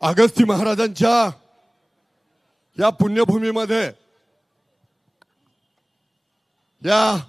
अगस्ती महाराजांच्या या पुण्यभूमीमध्ये या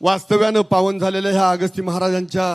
वास्तव्यानं पावन झालेल्या ह्या अगस्ती महाराजांच्या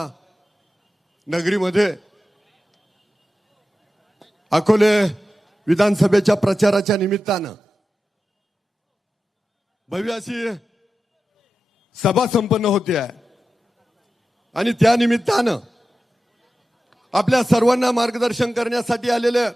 नगरीमध्ये अकोले विधानसभेच्या प्रचाराच्या निमित्तानं भव्य अशी सभा संपन्न होते आहे. आणि त्या निमित्तानं आपल्या सर्वांना मार्गदर्शन करण्यासाठी आलेलं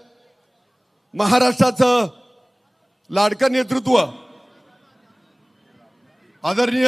महाराष्ट्राचं लाडकं नेतृत्व आदरणीय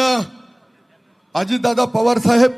अजितदादा पवार साहेब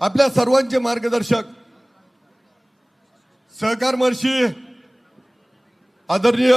आपल्या सर्वांचे मार्गदर्शक सहकार महर्षी आदरणीय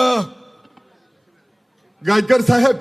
गायकर साहेब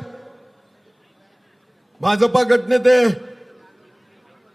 भाजपा गटनेते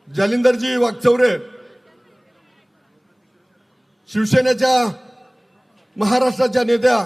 जालिंदरजी वागचौरे शिवसेनेच्या महाराष्ट्राच्या नेत्या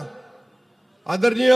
आदरणीय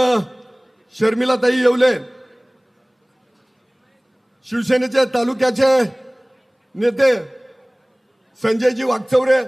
शर्मिलाताई येवले शिवसेनेचे तालुक्याचे नेते संजयजी वागचौरे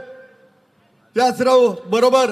त्याचराव बरोबर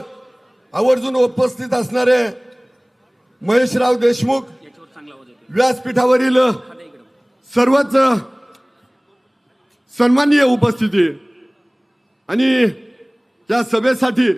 आवर्जून उपस्थित असणारे महेशराव देशमुख व्यासपीठावरील सर्वच सन्माननीय उपस्थिती आणि या सभेसाठी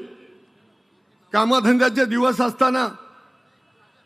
कामाधंद्याचे दिवस असताना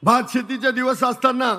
भात शेतीचे दिवस असताना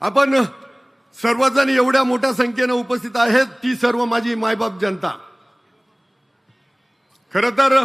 आपण सर्वजण एवढ्या मोठ्या संख्येनं उपस्थित आहेत ती सर्व माझी मायबाप जनता. खर तर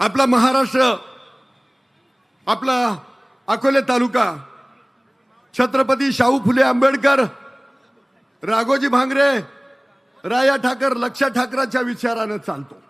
आपला महाराष्ट्र आपला अकोले तालुका छत्रपती शाहू फुले आंबेडकर राघोजी भांगरे राया ठाकर लक्ष ठाकराच्या विचारानं चालतो.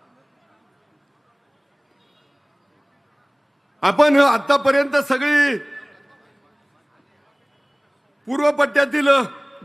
आपण आतापर्यंत सगळी पूर्व पट्ट्यातील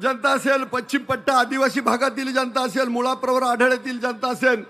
जनता असेल पश्चिम पट्टा आदिवासी भागातील जनता असेल मुळाप्रवर आढळ्यातील जनता असेल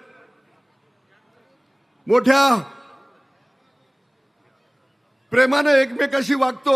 मोठ्या प्रेमानं एकमेकाशी वागतो.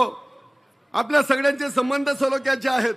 आपल्या सगळ्यांचे संबंध सलोख्याचे आहेत.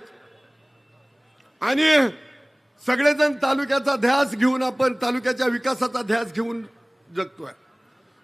आणि सगळेजण तालुक्याचा ध्यास घेऊन आपण तालुक्याच्या विकासाचा ध्यास घेऊन जगतोय.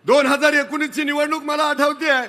दोन हजार एकोणीसची निवडणूक मला आठवते आहे.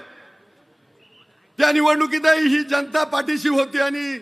त्या निवडणुकीतही ही जनता पाठीशी होती आणि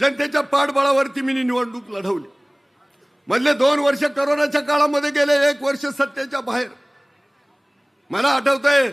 जनतेच्या पाठबळावरती मी निवडणूक लढवली. मधले दोन वर्ष करोनाच्या काळामध्ये गेले एक वर्ष सत्तेच्या बाहेर. मला आठवतंय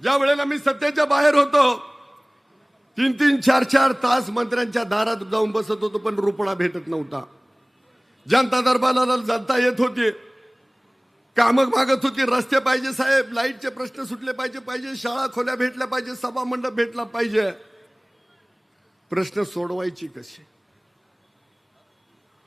ज्या वेळेला मी सत्तेच्या बाहेर होतो तीन तीन चार चार तास मंत्र्यांच्या दारात जाऊन बसत होतो पण रुपडा भेटत नव्हता. जनता दरबाराला जनता येत होती. कामक मागत होती. रस्ते पाहिजे साहेब लाईटचे प्रश्न सुटले पाहिजे पाहिजे शाळा खोल्या भेटल्या पाहिजे सभा मंडप भेटला पाहिजे. प्रश्न सोडवायची कशी?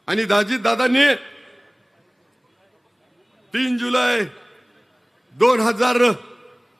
आणि दाजी दादांनी तीन जुलै दोन हजार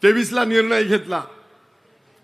तेवीस ला निर्णय घेतला.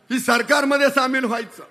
की सरकारमध्ये सामील व्हायचं.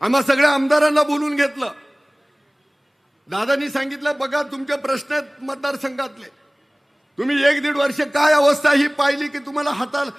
आम्हा सगळ्या आमदारांना बोलून घेतलं. दादांनी सांगितलं बघा तुमचे प्रश्न आहेत मतदारसंघातले. तुम्ही एक दीड वर्ष काय अवस्था ही पाहिली की तुम्हाला हाताला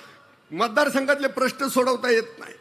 मतदारसंघातले प्रश्न सोडवता येत नाही?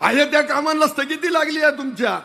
आहे त्या कामांना स्थगिती लागली आहे तुमच्या.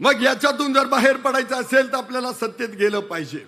मग याच्यातून जर बाहेर पडायचं असेल तर आपल्याला सत्तेत गेलं पाहिजे.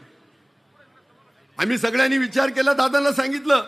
आम्ही सगळ्यांनी विचार केला दादांना सांगितलं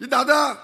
की दादा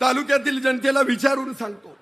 तालुक्यातील जनतेला विचारून सांगतो.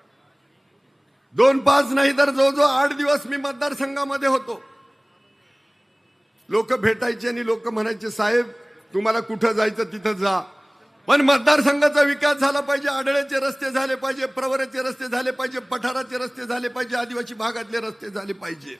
दोन पाच नाही तर जवळजवळ आठ दिवस मी मतदारसंघामध्ये होतो. लोक भेटायचे आणि लोक म्हणायचे साहेब तुम्हाला कुठं जायचं तिथं जा. पण मतदारसंघाचा विकास झाला पाहिजे आढळ्याचे रस्ते झाले पाहिजे प्रवराचे रस्ते झाले पाहिजे पठाराचे रस्ते झाले पाहिजे आदिवासी भागातले रस्ते झाले पाहिजे.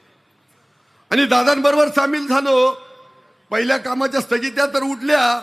आणि दादांबरोबर सामील झालो. पहिल्या कामाच्या स्थगित्या तर उठल्या.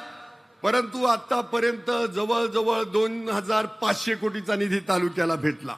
परंतु आतापर्यंत जवळजवळ दोन हजार पाचशे कोटीचा निधी तालुक्याला भेटला.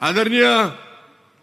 आदरणीय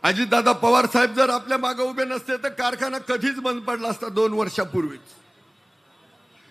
अजितदादा पवार साहेब जर आपल्या मागे उभे नसते तर कारखाना कधीच बंद पडला असता दोन वर्षापूर्वीच.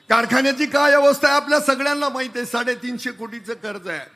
कारखान्याची काय अवस्था आहे आपल्या सगळ्यांना माहिती आहे साडेतीनशे कोटीचं कर्ज आहे.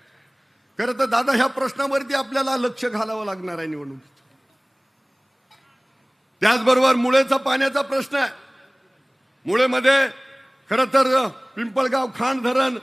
खरं तर दादा ह्या प्रश्नावरती आपल्याला लक्ष घालावं लागणार आहे निवडणुकीत. त्याचबरोबर मुळेचा पाण्याचा प्रश्न आहे. मुळेमध्ये खरं तर पिंपळगाव खाण धरण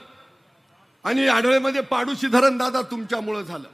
आणि आढळेमध्ये पाडुशी धरण दादा तुमच्यामुळं झालं.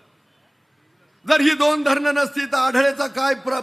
जर ही दोन धरणं नसती तर आढळेचा काय प्र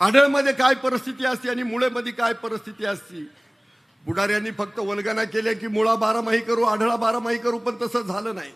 आढळमध्ये काय परिस्थिती असते आणि मुळेमध्ये काय परिस्थिती असती? पुढाऱ्यांनी फक्त वल्गना केल्या की मुळा बारामाही करू आढळा बारामाही करू पण तसं झालं नाही.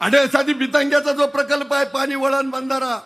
आढळसाठी बितांग्याचा जो प्रकल्प आहे पाणी वळण बंधारा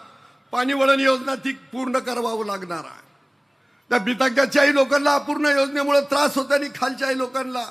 पाणी वळण योजना ती पूर्ण करावं लागणार आहे. त्या बितांग्याच्याही लोकांना अपूर्ण योजनेमुळे त्रास होतो आणि खालच्याही लोकांना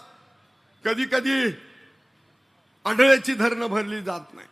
कधी कधी आढळ्याची धरणं भरली जात नाही.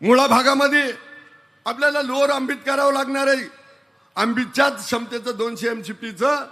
मुळा भागामध्ये आपल्याला लोअर आंबीत करावं लागणार आहे. आंबीच्याच क्षमतेचं दोनशे एम चं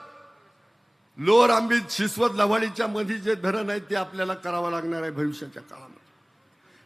लोअर आंबीत शिस्वत लव्हाळीच्या मध्ये जे धरण आहे ते आपल्याला करावं लागणार आहे भविष्याच्या काळामध्ये.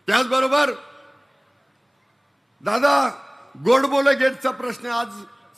त्याचबरोबर दादा गोडबोले गेटचा प्रश्न आज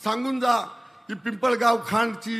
सांगून जा. की पिंपळगाव खांडची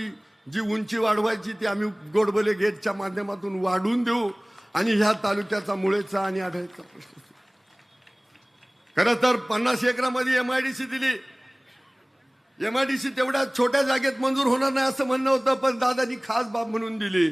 जी उंची वाढवायची ती आम्ही गोडबोले गेटच्या माध्यमातून वाढवून देऊ आणि ह्या तालुक्याचा मुळेचा आणि आढळचा प्रश्न खरं तर पन्नास एकरामध्ये एम आय डी सी दिली. एम आय डी सी तेवढ्या छोट्या जागेत मंजूर होणार नाही असं म्हणणं होतं पण दादानी खास बाब म्हणून दिली.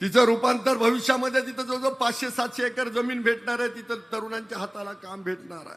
तिचं रूपांतर भविष्यामध्ये तिथं जवळजवळ पाचशे सातशे एकर जमीन भेटणार आहे तिथं तरुणांच्या हाताला काम भेटणार आहे.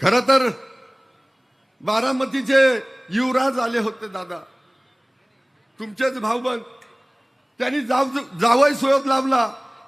खर तर बारामतीचे युवराज आले होते दादा. तुमचेच भाऊबंद. त्यांनी जाव जावई सोयत लावला.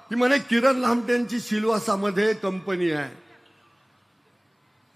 की म्हणे किरण लामटेंची शिलवासामध्ये कंपनी आहे.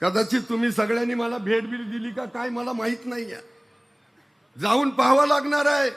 कदाचित तुम्ही सगळ्यांनी मला भेट बिल दिली का काय मला माहीत नाही आहे जाऊन पाहावं लागणार आहे.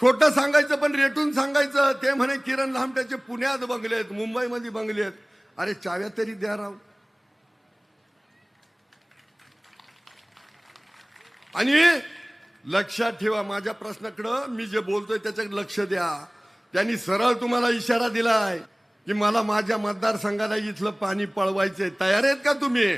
खोटं सांगायचं पण रेटून सांगायचं. ते म्हणे किरण लामट्याचे पुण्यात बंगले आहेत मुंबईमध्ये बंगले आहेत अरे चाव्या तरी द्या राव. आणि लक्षात ठेवा माझ्या प्रश्नाकडं मी जे बोलतोय त्याच्याकडे लक्ष द्या. त्यांनी सरळ तुम्हाला इशारा दिलाय की मला माझ्या मतदारसंघाला इथलं पाणी पळवायचंय. तयार आहेत का तुम्ही?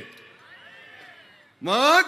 मग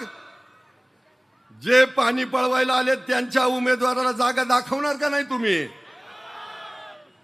जे पाणी पळवायला आले त्यांच्या उमेदवाराला जागा दाखवणार का नाही तुम्ही?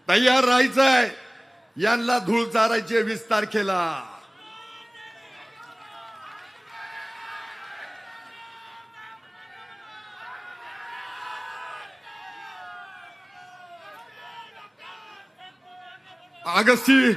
तयार राहायचंय. यांना धूळ चारायचे वीस तारखेला. आगस्ती.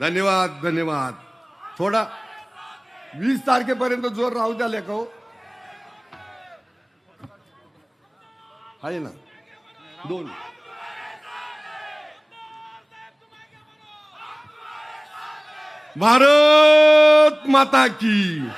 धन्यवाद धन्यवाद. थोडा वीस तारखेपर्यंत जोर राहू द्या लेखा आहे ना? दोन. भारत माता की.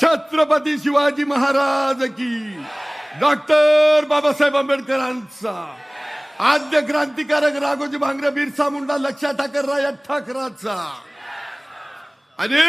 छत्रपती शिवाजी महाराज की. डॉक्टर बाबासाहेब आंबेडकरांचा. आद्य क्रांतिकारक राघोजी भांगरे बिरसा मुंडा लक्षात ठाकरराय ठाकराचा. आणि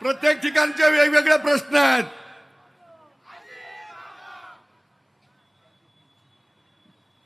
प्रत्येक ठिकाणचे वेगवेगळे प्रश्न आहेत.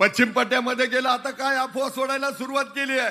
पश्चिम पट्ट्यामध्ये गेला आता काय अफवा सोडायला सुरुवात केली आहे?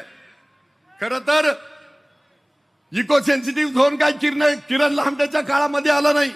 खर तर इको सेन्सिटिव्ह झोन काय किरण किरण लांबट्याच्या काळामध्ये आला नाही.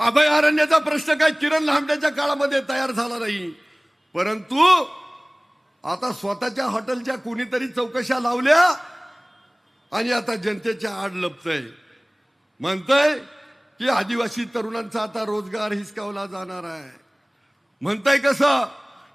अभयारण्याचा प्रश्न काय? किरण लांबड्याच्या काळामध्ये तयार झाला नाही. परंतु आता स्वतःच्या हॉटेलच्या कुणीतरी चौकशा लावल्या आणि आता जनतेच्या आड लपतय. म्हणतय की आदिवासी तरुणांचा आता रोजगार हिसकावला जाणार आहे. म्हणताय कसं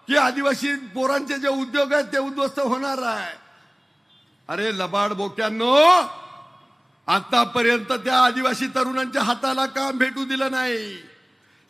की आदिवासी पोरांचे जे उद्योग आहेत ते उद्ध्वस्त होणार आहे. अरे लबाड बोक्यांनो आतापर्यंत त्या आदिवासी तरुणांच्या हाताला काम भेटू दिलं नाही.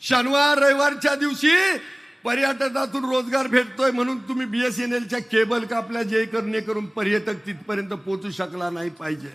शनिवार रविवारच्या दिवशी पर्यटनातून रोजगार भेटतोय म्हणून तुम्ही बीएसएनएलच्या केबल कापल्या जे करणे करून पर्यटक तिथपर्यंत पोहोचू शकला नाही पाहिजे.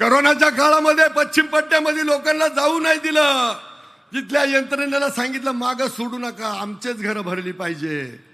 करोनाच्या काळामध्ये पश्चिम पट्ट्यामध्ये लोकांना जाऊ नाही दिलं. तिथल्या यंत्रणेला सांगितलं माग सोडू नका आमचेच घरं भरली पाहिजे.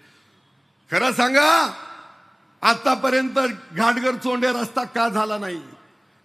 खरं सांगा आतापर्यंत घाटघर चोंडे रस्ता का झाला नाही?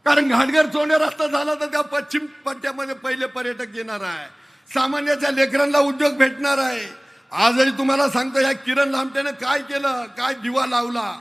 कारण घाटघर चोंडे रस्ता झाला तर त्या पश्चिम पट्ट्यामध्ये पहिले पर्यटक येणार आहे. सामान्याच्या लेकरांना उद्योग भेटणार आहे. आजही तुम्हाला सांगतो या किरण लामटेने काय केलं काय दिवा लावला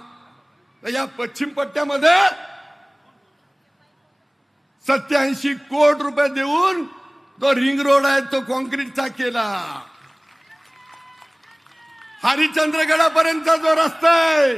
तर या पश्चिम पट्ट्यामध्ये सत्याऐंशी कोट रुपये देऊन तो रिंग रोड आहे तो कॉन्क्रीटचा केला. हरिश्चंद्रगडापर्यंतचा जो रस्ता आहे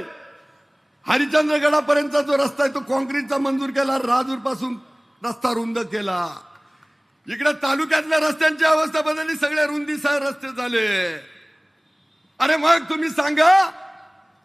हरिचंद्रगडापर्यंतचा जो रस्ता आहे तो कॉन्क्रीटचा मंजूर केला राजूरपासून रस्ता रुंद केला. इकडे तालुक्यातल्या रस्त्यांची अवस्था बदलली सगळ्या रुंदीसह रस्ते झाले. अरे मग तुम्ही सांगा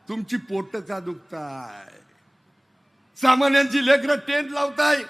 तुमची पोट का दुखताय? सामान्यांची लेकरं टेंट लावताय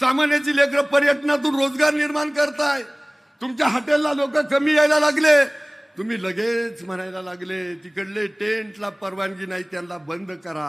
सामान्यांची लेकरं पर्यटनातून रोजगार निर्माण करताय तुमच्या हॉटेलला लोक कमी यायला लागले तुम्ही लगेच म्हणायला लागले तिकडले टेंटला परवानगी नाही त्यांना बंद करा.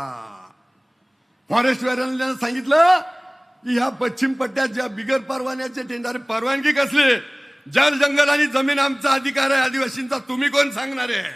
फॉरेस्ट वाल्यांना सांगितलं की ह्या पश्चिम पट्ट्यात ज्या बिगर परवान्याचे टेंट अरे परवानगी कसले? जल जंगल आणि जमीन आमचा अधिकार आहे आदिवासींचा. तुम्ही कोण सांगणार आहे?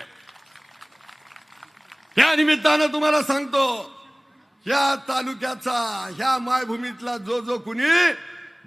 त्या निमित्तानं तुम्हाला सांगतो ह्या तालुक्याचा ह्या मायभूमीतला जो जो कुणी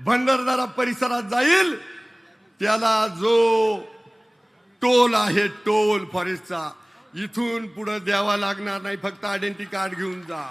भंडारदारा परिसरात जाईल त्याला जो टोल आहे टोल फॉरेस्टचा. इथून पुढे द्यावा लागणार नाही फक्त आयडेंटिटी कार्ड घेऊन जा.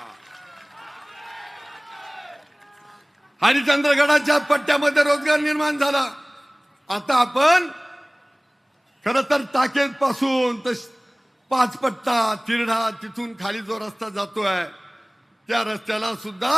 हरिचंद्रगडाच्या पट्ट्यामध्ये रोजगार निर्माण झाला. आता आपण खर तर टाकेत पासून तर पाच पट्टा तिरडा तिथून खाली जो रस्ता जातोय त्या रस्त्याला सुद्धा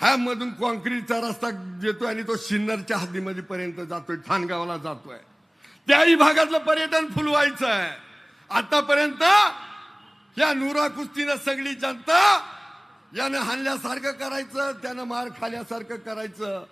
ह्या मधून कॉन्क्रीटचा रस्ता येतोय आणि तो सिन्नरच्या हद्दीमध्ये पर्यंत जातोय ठाणगावला जातोय. त्याही भागातलं पर्यटन फुलवायचं आहे आतापर्यंत या नुरा कुस्तीनं सगळी जनता यानं हाणल्यासारखं करायचं त्यानं मार खाल्यासारखं करायचं.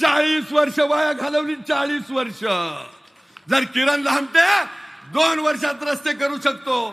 चाळीस वर्ष वाया घालवली चाळीस वर्ष. जर किरण लांबते दोन वर्षात रस्ते करू शकतो.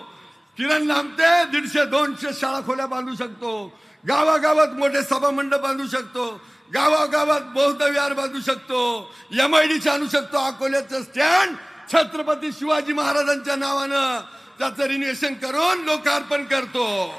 किरण लांबते दीडशे दोनशे शाळा खोल्या बांधू शकतो. गावागावात मोठे सभा मंडप बांधू शकतो. गावागावात बौद्ध विहार बांधू शकतो. एम आय डी आणू शकतो. अकोल्याचं स्टँड छत्रपती शिवाजी महाराजांच्या नावानं त्याचं रिन्युएशन करून लोकार्पण करतो.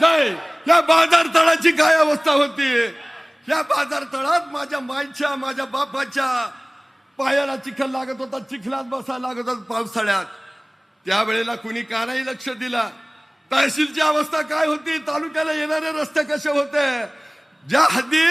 जय! या बाजारतळाची काय अवस्था होती? या बाजारतळात माझ्या माईच्या माझ्या बापाच्या पायाला चिखल लागत होता चिखलात बसायला लागत होता पावसाळ्यात. त्यावेळेला कुणी का नाही लक्ष दिला. तहसीलची अवस्था काय होती? तालुक्याला येणारे रस्ते कसे होते? ज्या हद्दी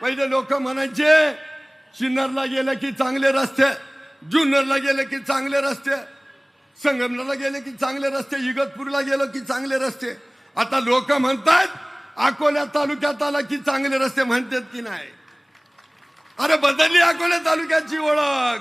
पहिले लोक म्हणायचे सिन्नरला गेले की चांगले रस्ते जुन्नरला गेले की चांगले रस्ते संगमनेरला गेले की चांगले रस्ते इगतपूरला गेलो की चांगले रस्ते. आता लोक म्हणतात अकोल्या तालुक्यात आला की चांगले रस्ते म्हणतात की नाही? अरे बदलली अकोल्या तालुक्याची ओळख.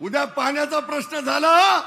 उद्या पाण्याचा प्रश्न झाला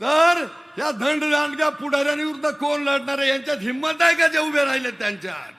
तर या दंड दांडग्या पुढाऱ्यांविरुद्ध कोण लढणार आहे यांच्यात हिंमत आहे का जे उभे राहिले त्यांच्यात?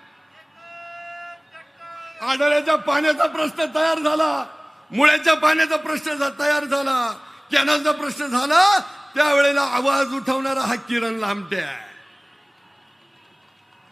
आढळ्याच्या पाण्याचा प्रश्न तयार झाला. मुळ्याच्या पाण्याचा प्रश्न तयार झाला. कॅनलचा प्रश्न झाला. त्यावेळेला आवाज उठवणारा हा किरण लांबटे आहे.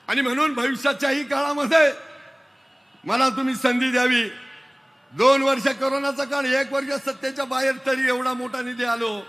आणि म्हणून भविष्याच्याही काळामध्ये मला तुम्ही संधी द्यावी. दोन वर्ष कोरोनाचा काळ एक वर्ष सत्तेच्या बाहेर तरी एवढा मोठा निधी आलो.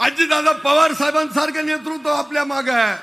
आजी दादा पवार साहेबांसारखं नेतृत्व आपल्या माग आहे.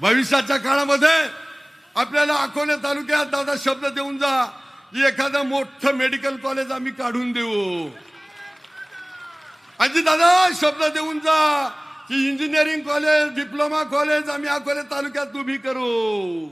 भविष्याच्या काळामध्ये आपल्याला अकोले तालुक्यात दादा शब्द देऊन जा एखादं मोठं मेडिकल कॉलेज आम्ही काढून देऊ. आजी दादा शब्द देऊन जा की इंजिनिअरिंग कॉलेज डिप्लोमा कॉलेज आम्ही अकोले तालुक्यात उभी करू.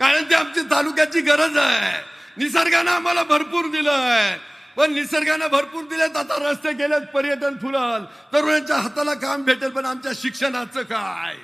कारण ते आमची तालुक्याची गरज आहे. निसर्गानं आम्हाला भरपूर दिलंय. पण निसर्गानं भरपूर दिलेत. आता रस्ते गेलेत पर्यटन फुलल तरुणांच्या हाताला काम भेटेल पण आमच्या शिक्षणाचं काय?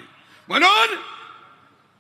म्हणून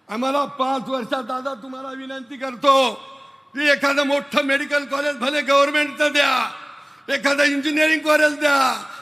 आम्हाला पाच वर्षात दादा तुम्हाला विनंती करतो की एखादं मोठं मेडिकल कॉलेज भले गव्हर्नमेंटचं द्या एखादं इंजिनिअरिंग कॉलेज द्या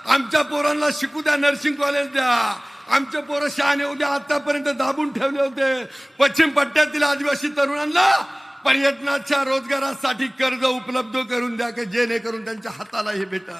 आमच्या पोरांना शिकू द्या नर्सिंग कॉलेज द्या. आमचे पोरं शहाणे उद्या आतापर्यंत दाबून ठेवले होते. पश्चिम पट्ट्यातील आदिवासी तरुणांना पर्यटनाच्या रोजगारासाठी कर्ज उपलब्ध करून द्या की जेणेकरून त्यांच्या हाताला हे भेटल.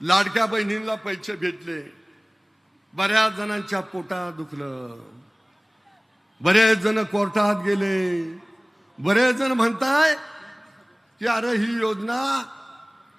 लाडक्या बहिणींना पैसे भेटले. बऱ्याच जणांच्या पोटात दुखलं. बरेच जण कोर्टात गेले. बरेच जण म्हणताय की अरे ही योजना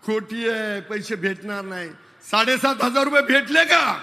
खोटी आहे पैसे भेटणार नाही. साडेसात हजार रुपये भेटले का?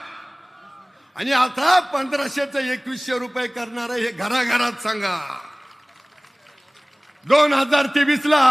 आणि आता पंधराशेच एकवीसशे रुपये करणार हे घराघरात सांगा. दोन हजार तेवीस ला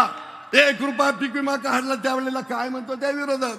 एक रुपया पीक विमा काढला त्यावेळेला काय म्हणतो त्या विरोधक?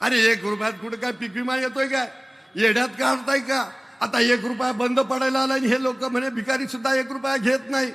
अरे एक रुपयात कुठे काय पीक विमा येतोय काय? येड्यात काढताय का? आता एक रुपया बंद पडायला आला आणि हे लोक म्हणे भिकारी सुद्धा एक रुपया घेत नाही.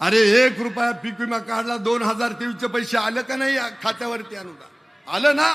अरे एक रुपया पीक विमा काढला दोन हजार तेवीसचे पैसे आलं का नाही खात्यावरती अनुदान? आलं ना?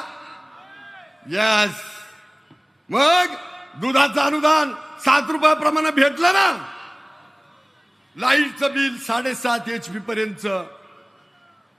यस मग दुधाचं अनुदान सात रुपयाप्रमाणे भेटलं ना? लाईटचं बिल साडेसात एच पी पर्यंत.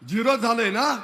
झिरो झालंय ना?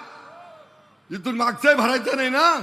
इथून मागचंही भरायचं नाही ना?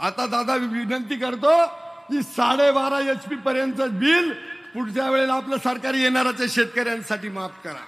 आता दादा विनंती करतो की साडेबारा एच पी पर्यंत बिल पुढच्या वेळेला आपलं सरकार येणाराच्या शेतकऱ्यांसाठी माफ करा.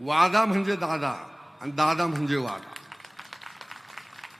वादा म्हणजे दादा आणि दादा म्हणजे वादा.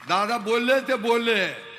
दादा बोलले ते बोलले.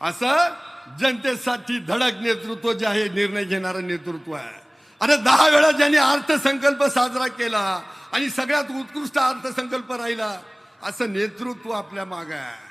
असं जनतेसाठी धडक नेतृत्व जे आहे निर्णय घेणारं नेतृत्व आहे. अरे दहा वेळा ज्यांनी अर्थसंकल्प साजरा केला आणि सगळ्यात उत्कृष्ट अर्थसंकल्प राहिला असं नेतृत्व आपल्या माग आहे.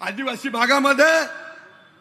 आदिवासी भागामध्ये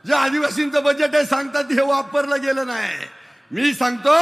जे आदिवासींचं बजेट आहे सांगतात हे वापरलं गेलं नाही. मी सांगतो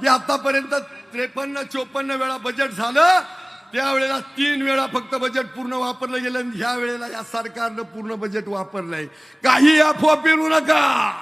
की आतापर्यंत त्रेपन्न चोपन्न वेळा बजेट झालं त्यावेळेला तीन वेळा फक्त बजेट पूर्ण वापरलं गेलं आणि ह्या वेळेला या सरकारनं पूर्ण बजेट वापरलंय. काही अफवा पेरू नका.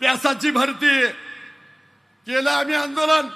प्यासाची भरती. केलं आम्ही आंदोलन.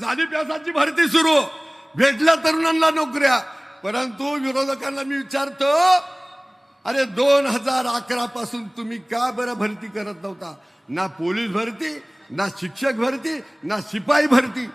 झाली प्यासाची भरती सुरू. भेटल्या तरुणांना नोकऱ्या. परंतु विरोधकांना मी विचारतो अरे दोन हजार अकरा पासून तुम्ही का बरं भरती करत नव्हता? ना पोलीस भरती ना शिक्षक भरती ना शिपाई भरती.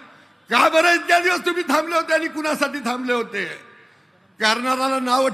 का बरं इतक्या दिवस तुम्ही थांबले होते आणि कुणासाठी थांबले होते? करणाऱ्याला नाव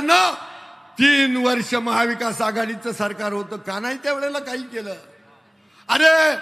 ना? तीन वर्ष महाविकास आघाडीचं सरकार होतं. का नाही त्यावेळेला काही केलं? अरे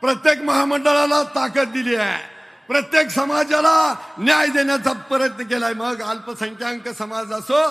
प्रत्येक महामंडळाला ताकद दिली आहे. प्रत्येक समाजाला न्याय देण्याचा प्रयत्न केलाय. मग अल्पसंख्याक समाज असो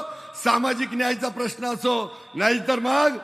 सामाजिक न्यायाचा प्रश्न असो नाहीतर मग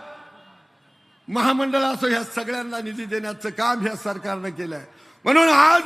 महामंडळ असो ह्या सगळ्यांना निधी देण्याचं काम ह्या सरकारनं केलंय. म्हणून आज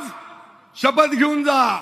शपथ घेऊन जा.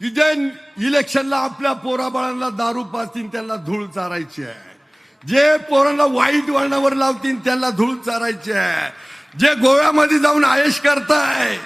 जे इलेक्शनला आपल्या पोराबाळांना दारू पाजतील त्यांना धूळ चारायची आहे. जे पोरांना वाईट वळणावर लावतील त्यांना धूळ चारायची आहे. जे गोव्यामध्ये जाऊन आयश करताय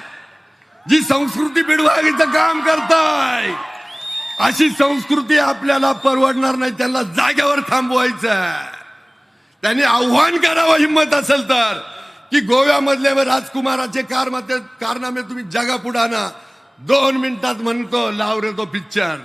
जी संस्कृती बिडवायचं काम करताय अशी संस्कृती आपल्याला परवडणार नाही त्यांना जाग्यावर थांबवायचं आहे. त्यांनी आव्हान करावं हिंमत असेल तर. की गोव्यामधले राजकुमाराचे कारमाते कारनामे तुम्ही जगापुढे आणा. दोन मिनिटात म्हणतो लाव रे तो पिक्चर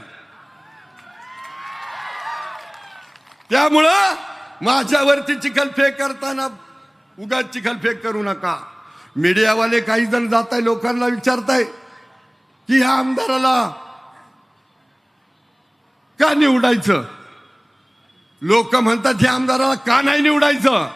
त्यामुळं माझ्यावरती चिखलफेक करताना उगाच चिखलफेक करू नका. मीडियावाले काही जण जात आहे लोकांना विचारताय की ह्या आमदाराला का निवडायचं? लोक म्हणतात ह्या आमदाराला का नाही निवडायचं?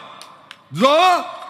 जो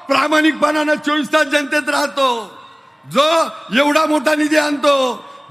प्रामाणिकपणानं चोवीस तास जनतेत राहतो. जो एवढा मोठा निधी आणतो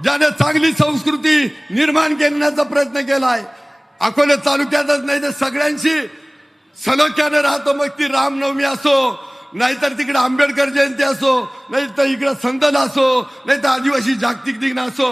ज्याने चांगली संस्कृती निर्माण करण्याचा प्रयत्न केलाय. अकोले तालुक्यातच नाही तर सगळ्यांशी सलोख्यानं राहतो मग ती रामनवमी असो नाहीतर तिकडे आंबेडकर जयंती असो नाही तर इकडे संदन असो नाही तर आदिवासी जागतिक दिन असो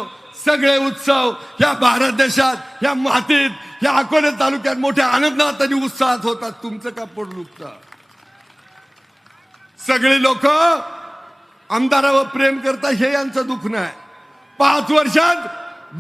सगळे उत्सव ह्या भारत देशात ह्या मातीत ह्या अकोले तालुक्यात मोठ्या आनंदात आणि उत्साहात होतात. तुमचं का पोट लुकतं सगळे लोक आमदारावर प्रेम करता हे यांचं दुःख नाही पाच वर्षात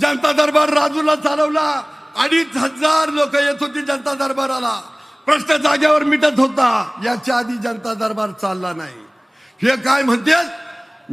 जनता दरबार राजूला चालवला. अडीच हजार लोक येत होती जनता दरबाराला. प्रश्न जागेवर मिटत होता. याच्या आधी जनता दरबार चालला नाही. हे काय म्हणते?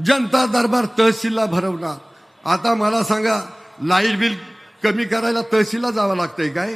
जनता दरबार तहसीलला भरवणार. आता मला सांगा लाइट बिल कमी करायला तहसीलला जावं लागतंय काय?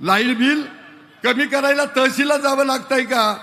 लाइट बिल कमी करायला तहसीलला जावं लागतंय का?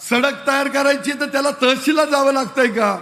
सडक तयार करायची तर त्याला तहसीलला जावं लागतंय का?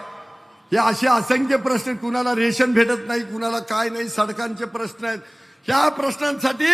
हे असे असंख्य प्रश्न कुणाला रेशन भेटत नाही कुणाला काय नाही सडकांचे प्रश्न आहेत. ह्या प्रश्नांसाठी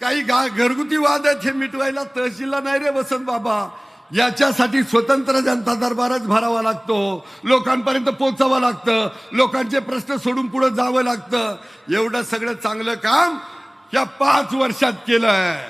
काही गा घरगुती वाद आहेत हे मिटवायला तहसीलला नाही रे वसंत बाबा. याच्यासाठी स्वतंत्र जनता दरबारच भरावा लागतो. लोकांपर्यंत पोचावं लागतं. लोकांचे प्रश्न सोडून पुढे जावं लागतं. एवढं सगळं चांगलं काम या पाच वर्षात केलंय.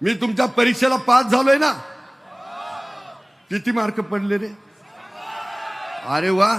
मी तुमच्या परीक्षेला पास झालोय ना? किती मार्क पडले रे? अरे वा.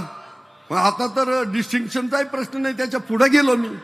मग आता तर डिस्टिंक्शनचाही प्रश्न नाही त्याच्या पुढे गेलो मी.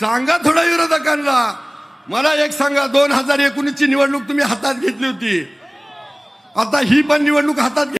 सांगा थोडा विरोधकांना. मला एक सांगा दोन हजार एकोणीसची निवडणूक तुम्ही हातात घेतली होती. आता ही पण निवडणूक हातात घे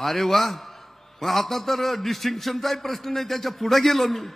अरे वा. मग आता तर डिस्टिंक्शनचाही प्रश्न नाही त्याच्या पुढे गेलो मी.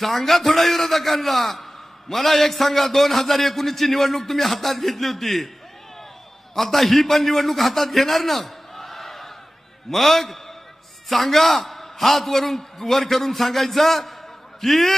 सांगा थोडा विरोधकांना. मला एक सांगा दोन हजार एकोणीसची निवडणूक तुम्ही हातात घेतली होती. आता ही पण निवडणूक हातात घेणार ना? मग सांगा हात वरून वर करून सांगायचं की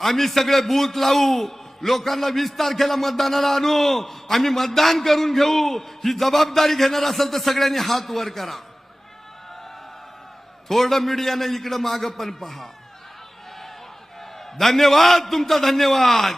आम्ही सगळे बूथ लावू. लोकांना वीस तारखेला मतदानाला आणू. आम्ही मतदान करून घेऊ. ही जबाबदारी घेणार असेल तर सगळ्यांनी हात वर करा. थोडं मीडियानं इकडं माग पण पहा. धन्यवाद तुमचा धन्यवाद.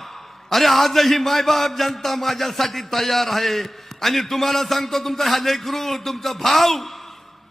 अरे आजही मायबाप जनता माझ्यासाठी तयार आहे. आणि तुम्हाला सांगतो तुमचा ह्या लेकरू तुमचा भाव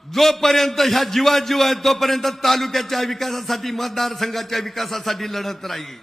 जोपर्यंत ह्या जीवा जीव आहे तोपर्यंत तालुक्याच्या विकासासाठी मतदारसंघाच्या विकासासाठी लढत राहील.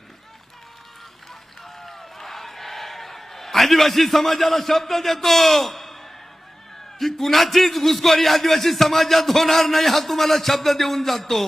आदिवासी समाजाला शब्द देतो की कुणाचीच घुसखोरी आदिवासी समाजात होणार नाही हा तुम्हाला शब्द देऊन जातो.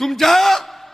तुमच्या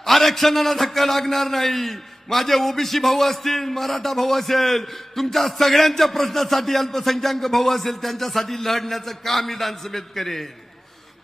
आरक्षणाला धक्का लागणार नाही. माझे ओबीसी भाऊ असतील मराठा भाऊ असेल तुमच्या सगळ्यांच्या प्रश्नासाठी अल्पसंख्याक भाऊ असेल त्यांच्यासाठी लढण्याचं काम विधानसभेत करेन.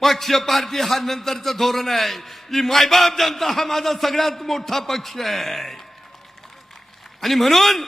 पक्ष पार्टी हा नंतरचं धोरण आहे. ही मायबाप जनता हा माझा सगळ्यात मोठा पक्ष आहे. आणि म्हणून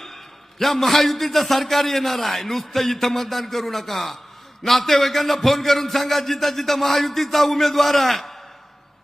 या महायुतीचं सरकार येणार आहे. नुसतं इथं मतदान करू नका. नातेवाईकांना फोन करून सांगा जिथं जिथं महायुतीचा उमेदवार आहे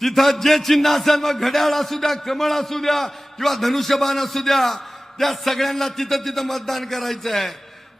तिथं जे चिन्ह असेल मग घड्याळ असू द्या कमळ असू द्या किंवा धनुष्यबाण असू द्या त्या सगळ्यांना तिथं तिथं मतदान करायचं आहे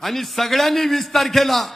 आणि सगळ्यांनी वीस तारखेला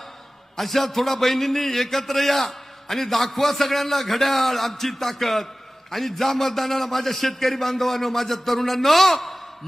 अशा थोडा बहिणींनी एकत्र या आणि दाखवा सगळ्यांना घड्याळ आमची ताकद. आणि ज्या मतदानाला माझ्या शेतकरी बांधवांनो माझ्या तरुणांनो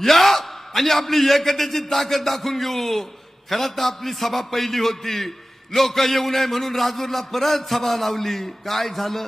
या आणि आपली एकतेची ताकद दाखवून घेऊ. खरं तर आपली सभा पहिली होती. लोक येऊ नये म्हणून राजूरला परत सभा लावली. काय झालं?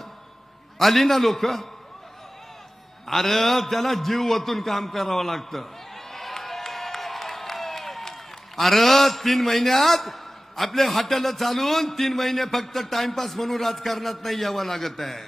आली ना लोक? अरे त्याला जीव ओतून काम करावं लागतं. अरे तीन महिन्यात आपले हॉटेल चालून तीन महिने फक्त टाइमपास म्हणून राजकारणात नाही यावं लागत आहे.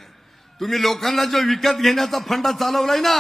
तुम्ही लोकांना जो विकत घेण्याचा फंडा चालवलाय ना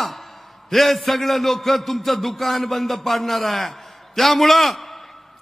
हे सगळं लोक तुमचं दुकान बंद पाडणार आहे. त्यामुळं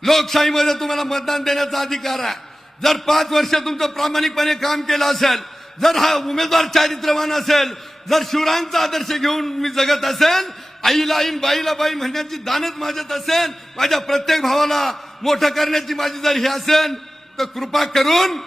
लोकशाहीमध्ये तुम्हाला मतदान देण्याचा अधिकार आहे. जर पाच वर्ष तुमचं प्रामाणिकपणे काम केलं असेल जर हा उमेदवार चारित्र्यवान असेल जर शिवरायांचा आदर्श घेऊन मी जगत असेल आईला आईन बाईला बाई म्हणण्याची दानत माझ्यात असेल माझ्या प्रत्येक भावाला मोठं करण्याची माझी जर हे असेल तर कृपा करून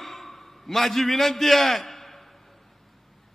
माझी विनंती आहे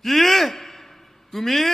की तुम्ही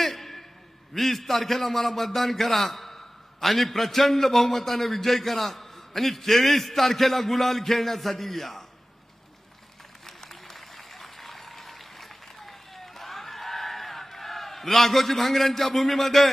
वीस तारखेला मला मतदान करा आणि प्रचंड बहुमतानं विजय करा आणि तेवीस तारखेला गुलाल खेळण्यासाठी या. राघोजी भांगरांच्या भूमीमध्ये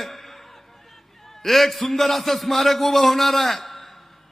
एक सुंदर असं स्मारक उभं होणार आहे.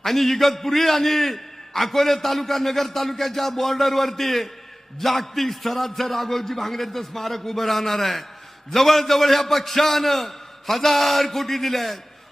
आणि इगतपुरी आणि अकोले तालुका नगर तालुक्याच्या बॉर्डरवरती जागतिक स्तराचं राघोजी भांगरेंचं स्मारक उभं राहणार आहे. जवळजवळ ह्या पक्षानं हजार कोटी दिले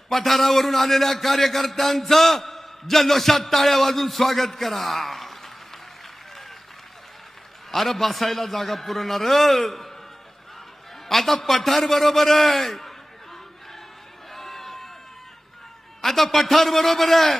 पठारावरून आलेल्या कार्यकर्त्यांचं जल्लोषात टाळ्या वाजून स्वागत करा. अरे बसायला जागा पुरवणार आता पठार बरोबर आहे. आता पठार बरोबर आहे.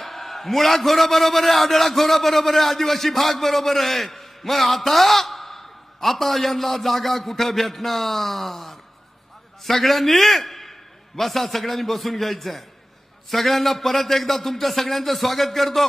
मुळा खोरा बरोबर आहे आडळाखोरा बरोबर आहे आदिवासी भाग बरोबर आहे. मग आता आता यांना जागा कुठं भेटणार? सगळ्यांनी बसा सगळ्यांनी बसून घ्यायचंय. सगळ्यांना परत एकदा तुमच्या सगळ्यांचं स्वागत करतो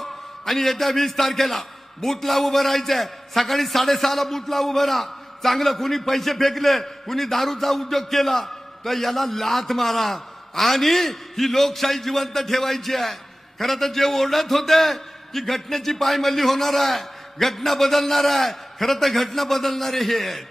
आणि येत्या वीस तारखेला बूथला उभं राहायचंय. सकाळी साडेसहाला बूथला उभं राहा. चांगलं कुणी पैसे फेकले कुणी दारूचा उद्योग केला तर याला लाथ मारा. आणि ही लोकशाही जिवंत ठेवायची आहे. खरं तर जे ओरडत होते की घटनेची पायमल्ली होणार आहे. घटना बदलणार आहे. खरं तर घटना बदलणारे हे आहेत.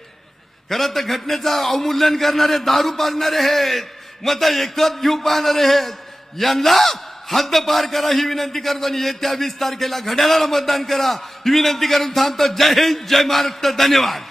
खरं तर घटनेचं अवमूल्यन करणारे दारू पाजणारे आहेत. मत एकच घेऊ पाहणारे आहेत. यांना हद्द पार करा ही विनंती करतो. आणि येत्या वीस तारखेला घड्याळाला मतदान करा. ही विनंती करून थांबतो. जय हिंद जय महाराष्ट्र. धन्यवाद.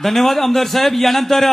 धन्यवाद आमदार साहेब. यानंतर